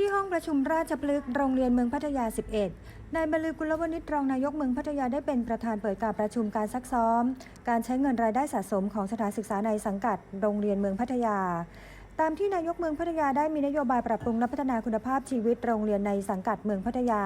ที่ห้องประชุมราชพฤกษ์โรงเรียนเมืองพัทยา 11 นายบรรลือกุลวณิชรองนายกเมืองพัทยาได้เป็นประธานเปิดการประชุมการซักซ้อม การใช้เงินรายได้สะสมของสถานศึกษาในสังกัด โรงเรียนเมืองพัทยา ตามที่นายกเมืองพัทยาได้มีนโยบายปรับปรุงและพัฒนาคุณภาพชีวิตโรงเรียนในสังกัดเมืองพัทยา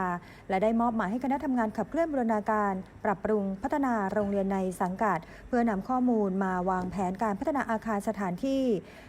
และได้มอบหมายให้คณะทำงานขับเคลื่อนบูรณาการ ปรับปรุงพัฒนาโรงเรียนในสังกัด เพื่อนำข้อมูลมาวางแผนการพัฒนาอาคารสถานที่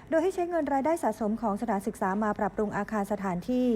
โดยให้ใช้เงินรายได้สะสมของสถานศึกษามาปรับปรุงอาคารสถานที่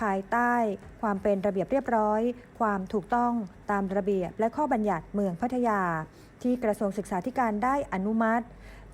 ภายใต้ ความเป็นระเบียบเรียบร้อย ความถูกต้องตามระเบียบและข้อบัญญัติเมืองพัทยา ที่กระทรวงศึกษาธิการได้อนุมัติ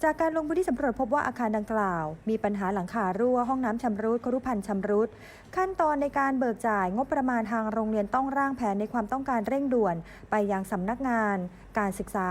จากการลงพื้นที่สำรวจพบว่าอาคารดังกล่าว มีปัญหาหลังคารั่วห้องน้ำชำรุดครุพันธ์ชำรุดขั้นตอนในการเบิกจ่ายงบประมาณทางโรงเรียนต้องร่างแผนในความต้องการเร่งด่วน ไปยังสำนักงาน การศึกษา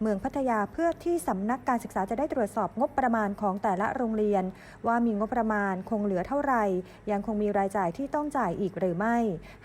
เมืองพัทยาเพื่อที่สำนักการศึกษาจะได้ตรวจสอบงบประมาณของแต่ละโรงเรียน ว่ามีงบประมาณคงเหลือเท่าไหร่ ยังคงมีรายจ่ายที่ต้องจ่ายอีกหรือไม่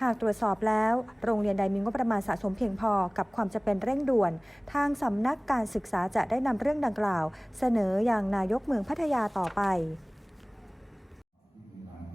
หากตรวจสอบแล้ว โรงเรียนใดมีงบประมาณสะสมเพียงพอกับความจะเป็นเร่งด่วน ทางสำนักการศึกษาจะได้นำเรื่องดังกล่าวเสนออย่างนายกเมืองพัทยาต่อไป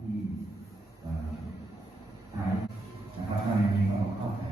ที่เอ่อใช้นะครับถ้าไม่มีก็เข้าใจ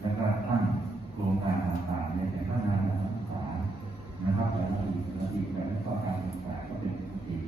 แล้วก็ตั้งโครงการต่างๆในการพัฒนาการศึกษานะครับแต่ละปีแต่ละปีแต่ละข้อการศึกษาก็เป็นปกติ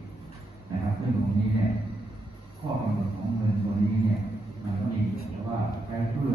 นะครับซึ่งตรงนี้เนี่ยข้อกำหนดของเงินตัวนี้เนี่ยมันก็มีแต่ว่าใช้เพื่อ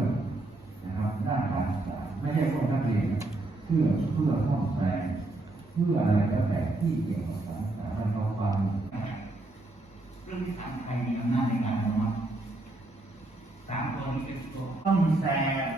นะครับด้านกาษาไม่ใช่พวกนักเรียนนะเพื่อเพื่อห้องแสง พื่ออะไรก็แต่ที่เกี่ยวกับการศึกษาบรรเทาความเรื่องที่ทำใครมีอำนาจในการอนุมัติสามตัวนี้เป็นตัวซ่อมแซม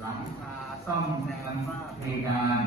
หลังคาซ่อมแซมฝ้าเพดาน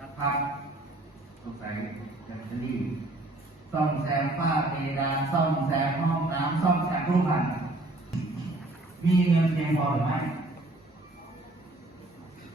นะครับสงสัยจะรีบซ่อมแซมฝ้าเพดานซ่อมแซมห้องน้ำซ่อมแซมรูปพันมีเงินเพียงพอหรือไม่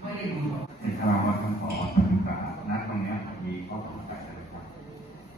ไม่ได้ดู หราวว่าท่านผอท่านศึกษาณตรงนี้มีข้อสงสัยอะไรบ้าง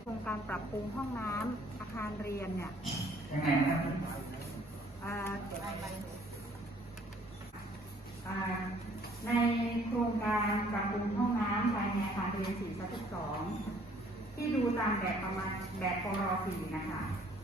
โครงการปรับปรุงห้องน้ำอาคารเรียนเนี่ยยังไงนะอ่าอ่าในโครงการปรับปรุงห้องน้ำภายในอาคารเรียน4ทับ2ที่ดูตามแบบประมาณแบบปร4นะคะ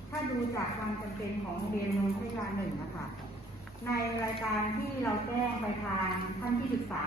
ถ้าดูจากความจำเป็นของโรงเรียนนนทยาหนึ่งนะคะ ในรายการที่เราแจ้งไปทางท่านที่ปรึกษา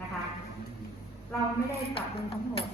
นะคะ เราไม่ได้ปรับปรุงทั้งหมด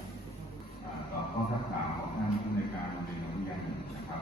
ต่อข้อสักถามของท่านผู้ในการโรงเรียนหนองยันนะครับ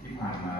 ที่ผ่านมา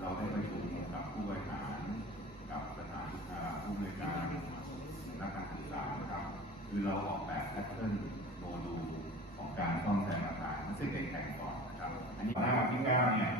เราได้ประชุมกับผู้บริหารกับสถานผู้บริการนักการศึกษานะครับคือเราออกแบบแพทเทิร์นโมดูลของการซ่อมแซมอาคารซึ่งเป็นแข่งก่อนนะครับอันนี้ตอนแรกที่เก้าเนี่ย